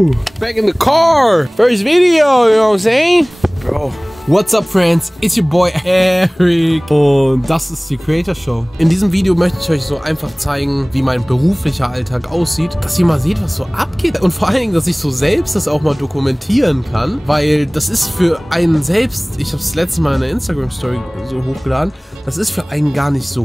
Woo! Back in the car! First video, you know what I'm saying? Bro. What's up, friends? It's your boy Eric. Und das ist die Creator Show. In diesem Video möchte ich euch so einfach zeigen, wie mein beruflicher Alltag aussieht. Dass ihr mal seht, was so abgeht. Und vor allen Dingen, dass ich so selbst das auch mal dokumentieren kann. Weil das ist für einen selbst, ich habe es letztes Mal in der Instagram-Story so hochgeladen, das ist für einen gar nicht so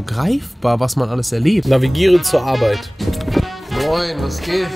greifbar, was man alles erlebt. Navigiere zur Arbeit. Moin, was geht?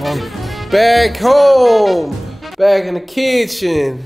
Moin. Back home! Back in the kitchen!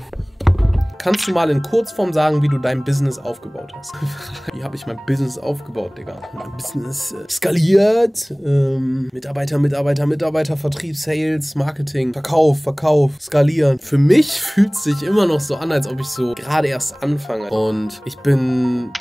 Kannst du mal in Kurzform sagen, wie du dein Business aufgebaut hast? wie habe ich mein Business aufgebaut, Digga? Mein Business äh, skaliert. Ähm, Mitarbeiter, Mitarbeiter, Mitarbeiter, Vertrieb, Sales, Marketing, Verkauf, Verkauf, skalieren. Für mich fühlt es sich immer noch so an, als ob ich so gerade erst anfange. Und ich bin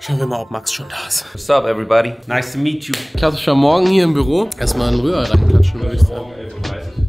Schauen wir mal, ob Max schon da ist. What's up, everybody? Nice to meet you. Klassischer Morgen hier im Büro. Erstmal einen Rührer reinklatschen, würde ich sagen.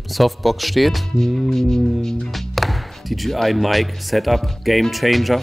Softbox steht. DJI Mic Setup Game Changer.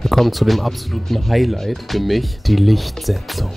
Wir kommen zu dem absoluten Highlight für mich, die Lichtsetzung.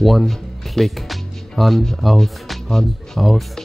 One Click. An, aus, an, aus.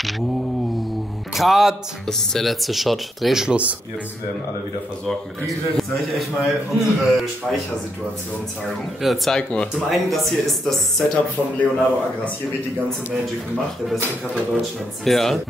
Cut! Das ist der letzte Shot. Drehschluss. Jetzt werden alle wieder versorgt mit Essen. Soll ich euch mal unsere Speichersituation zeigen? Ja, zeig mal. Zum einen, das hier ist das Setup von Leonardo Agras. Hier wird die ganze Magic gemacht, der beste Cutter Deutschlands. Ja.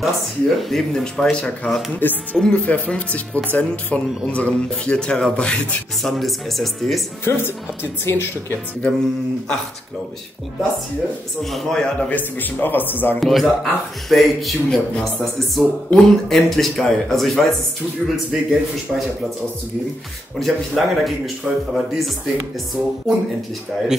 Das hier, neben den Speicherkarten, ist ungefähr 50% von unseren 4 Terabyte SanDisk SSDs. 50. Habt ihr 10 Stück jetzt? Wir haben 8, glaube ich. Und das hier ist unser neuer, da wirst du bestimmt auch was zu sagen. Unser 8-Bay QNAP NAS. Das ist so unendlich geil. Also ich weiß, es tut übelst weh, Geld für Speicherplatz auszugeben. Und ich habe mich lange dagegen gesträubt, aber dieses Ding ist so unendlich geil. Wie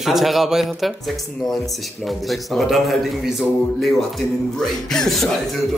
viel Alle- Terabyte hat der? 96, glaube ich. 96. Aber dann halt irgendwie so, Leo hat den in Raid geschaltet.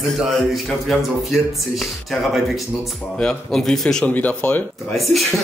Sind da, ich glaube, wir haben so 40 Terabyte wirklich nutzbar. Ja. Und wie viel schon wieder voll? 30?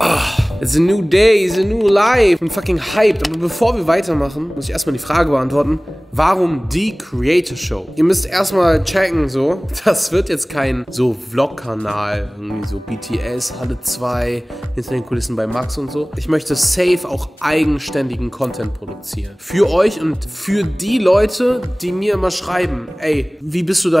It's a new day, it's a new life. Ich bin fucking hyped. Aber bevor wir weitermachen, muss ich erstmal die Frage beantworten. Warum die Creator Show? Ihr müsst erstmal checken, so. Das wird jetzt kein so Vlog-Kanal. Irgendwie so BTS, Halle 2, hinter den Kulissen bei Max und so. Ich möchte safe auch eigenständigen Content produzieren. Für euch und für die Leute, die mir immer schreiben. Ey, wie bist du da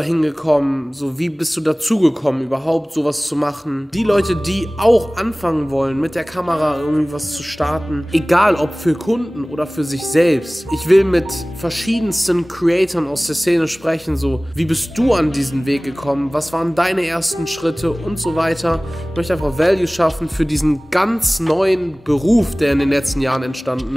hingekommen? So, wie bist du dazugekommen, überhaupt sowas zu machen? Die Leute, die auch anfangen wollen, mit der Kamera irgendwie was zu starten. Egal, ob für Kunden oder für sich selbst. Ich will mit verschiedensten Creatoren aus der Szene sprechen. So, wie bist du an diesen Weg gekommen? Was waren deine ersten Schritte und so weiter? Ich möchte einfach Value schaffen für diesen ganz neuen Beruf, der in den letzten Jahren entstanden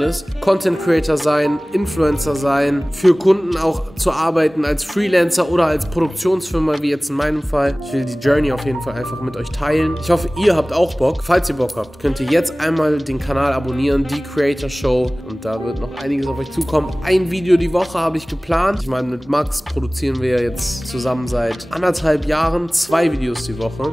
ist. Content Creator sein, Influencer sein, für Kunden auch zu arbeiten als Freelancer oder als Produktionsfirma, wie jetzt in meinem Fall. Ich will die Journey auf jeden Fall einfach mit euch teilen. Ich hoffe, ihr habt auch Bock. Falls ihr Bock habt, könnt ihr jetzt einmal den Kanal abonnieren, die Creator Show. Und da wird noch einiges auf euch zukommen. Ein Video die Woche habe ich geplant. Ich meine, mit Max produzieren wir jetzt zusammen seit anderthalb Jahren zwei Videos die Woche.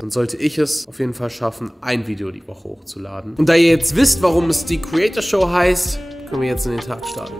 Dann sollte ich es auf jeden Fall schaffen, ein Video die Woche hochzuladen. Und da ihr jetzt wisst, warum es die Creator Show heißt, können wir jetzt in den Tag starten.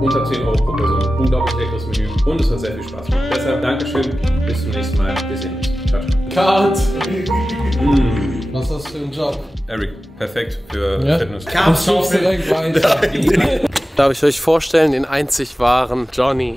Unter 10 Euro pro Person. Unglaublich leckeres Menü. Und es hat sehr viel Spaß gemacht. Deshalb Dankeschön. Bis zum nächsten Mal. Wir sehen uns. Ciao, ciao. Cut! Was ist das für ein Job? Eric, perfekt für Ja? Fitness. direkt weiter. Darf ich euch vorstellen, den einzig wahren Johnny.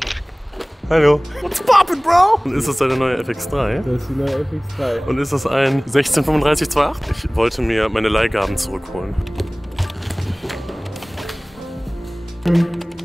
Hallo. What's poppin', bro? Und ist das deine neue FX3? Das ist die neue FX3. Und ist das ein 1635-28? Ich wollte mir meine Leihgaben zurückholen.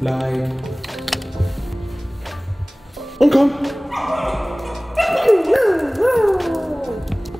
Bleib. Und komm.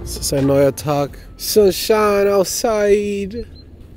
Es ist ein neuer Tag. Sunshine outside.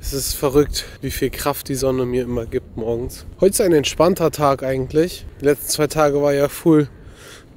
Es ist verrückt, wie viel Kraft die Sonne mir immer gibt morgens. Heute ist ein entspannter Tag eigentlich. Die letzten zwei Tage war ja full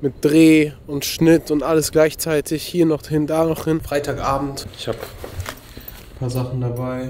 mit Dreh und Schnitt und alles gleichzeitig. Hier noch hin, da noch hin. Freitagabend. Ich habe ein paar Sachen dabei.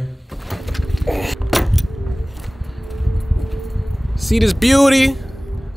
See this beauty?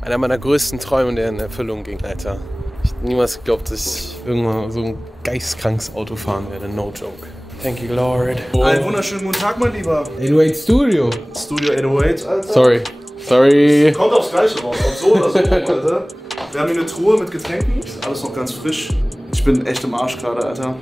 Einer meiner größten Träume, der in Erfüllung ging, Alter. Ich hätte niemals geglaubt, dass ich irgendwann so ein geistkrankes Auto fahren werde. No joke. Thank you, Lord. Einen wunderschönen guten Tag, mein Lieber. 808 Studio. Studio 808, Alter. Sorry. Sorry. Kommt aufs Gleiche raus, ob so oder so, Alter. Wir haben hier eine Truhe mit Getränken. Ist alles noch ganz frisch. Ich bin echt im Arsch gerade, Alter.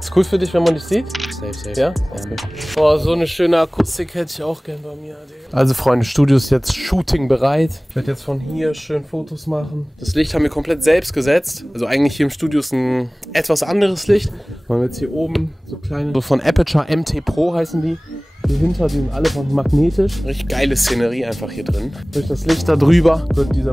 Ist cool für dich, wenn man dich sieht? Safe, safe. Ja? Okay. Boah, so eine schöne Akustik hätte ich auch gern bei mir. Digga. Also Freunde, Studio ist jetzt Shooting bereit. Ich werde jetzt von hier schön Fotos machen. Das Licht haben wir komplett selbst gesetzt. Also eigentlich hier im Studio ist ein etwas anderes Licht. Wir haben jetzt hier oben so kleine, so von Aperture MT Pro heißen die. Hier hinter, die sind alle von magnetisch. Richtig geile Szenerie einfach hier drin. Durch das Licht da drüber wird dieser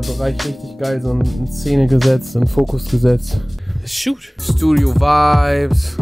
Bereich richtig geil so in Szene gesetzt, in Fokus gesetzt. Shoot. Studio Vibes.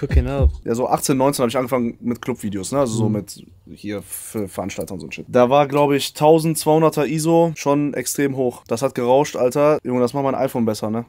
Cooking up. Ja, so 18, 19 habe ich angefangen mit Clubvideos, ne? Also so mit hier für Veranstalter und so ein Shit. Da war, glaube ich, 1200er ISO schon extrem hoch. Das hat gerauscht, Alter. Junge, das macht mein iPhone besser, ne?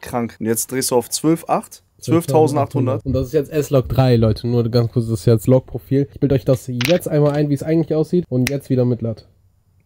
Krank. Und jetzt drehst du auf 12,8. 12.800. Und das ist jetzt S-Log 3, Leute. Nur ganz kurz, das ist jetzt Log-Profil. Ich bilde euch das jetzt einmal ein, wie es eigentlich aussieht. Und jetzt wieder mit LUT.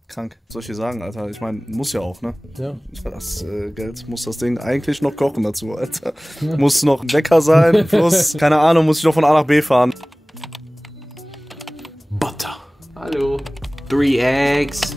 Krank. Was soll ich dir sagen, Alter? Ich meine, muss ja auch, ne? Ja. Das äh, Geld muss das Ding eigentlich noch kochen dazu, Alter. Muss noch ein Wecker sein, plus, keine Ahnung, muss ich noch von A nach B fahren. Butter. Hallo. Three eggs.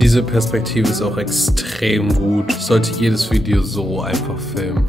Diese Perspektive ist auch extrem gut. Ich sollte jedes Video so einfach filmen.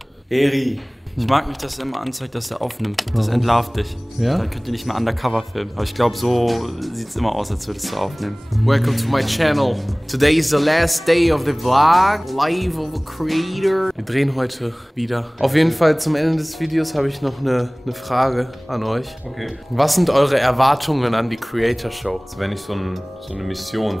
Eri. Ich mag nicht, dass er immer anzeigt, dass er aufnimmt. Das entlarvt dich. Ja? Dann könnt ihr nicht mehr undercover filmen. Aber ich glaube, so sieht es immer aus, als würdest du aufnehmen. Welcome to my channel. Today is the last day of the vlog. Live of a creator. Wir drehen heute wieder. Auf jeden Fall zum Ende des Videos habe ich noch eine, eine Frage an euch. Okay. Was sind eure Erwartungen an die Creator Show? Also wenn ich so, ein, so eine Mission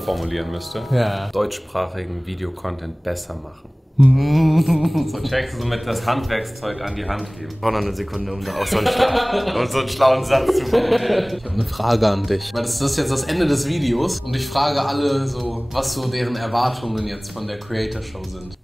formulieren müsste, Ja. deutschsprachigen Videocontent besser machen. so checkst du somit das Handwerkszeug an die Hand geben. Brauche noch eine Sekunde, um da auch so einen, schla um so einen schlauen Satz zu formulieren. Ich habe eine Frage an dich. Weil das ist jetzt das Ende des Videos und ich frage alle so, was so deren Erwartungen jetzt von der Creator Show sind.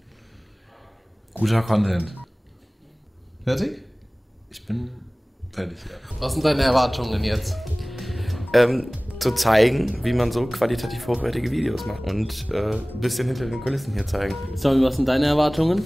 Guter Content. Fertig? Ich bin fertig, ja. Was sind deine Erwartungen jetzt? ähm, zu zeigen, wie man so qualitativ hochwertige Videos macht und äh, ein bisschen hinter den Kulissen hier zeigen. Sorry, was sind deine Erwartungen?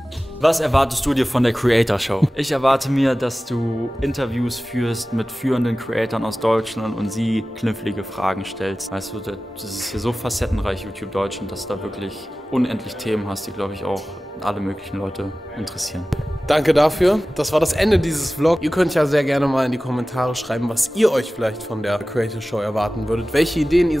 Was erwartest du dir von der Creator Show? Ich erwarte mir, dass du Interviews führst mit führenden Creatoren aus Deutschland und sie knifflige Fragen stellst. Weißt du, das ist hier so facettenreich, YouTube Deutschland, dass du da wirklich unendlich Themen hast, die, glaube ich, auch alle möglichen Leute interessieren. Danke dafür. Das war das Ende dieses Vlog. Ihr könnt ja sehr gerne mal in die Kommentare schreiben, was ihr euch vielleicht von der Creator Show erwarten würdet. Welche Ideen ihr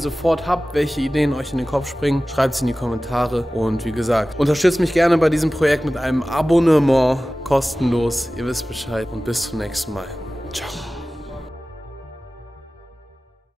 sofort habt, welche Ideen euch in den Kopf springen. Schreibt es in die Kommentare. Und wie gesagt, unterstützt mich gerne bei diesem Projekt mit einem Abonnement. Kostenlos. Ihr wisst Bescheid. Und bis zum nächsten Mal. Ciao.